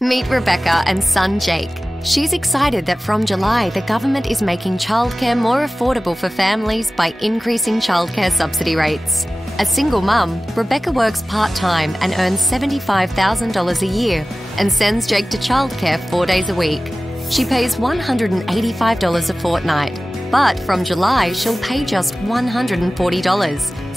Meet Rebecca and son Jake. She's excited that from July, the government is making childcare more affordable for families by increasing childcare subsidy rates. A single mum, Rebecca works part time and earns $75,000 a year and sends Jake to childcare four days a week. She pays $185 a fortnight, but from July, she'll pay just $140,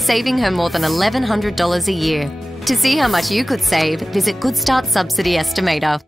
saving her more than $1,100 a year. To see how much you could save, visit Goodstart Subsidy Estimator.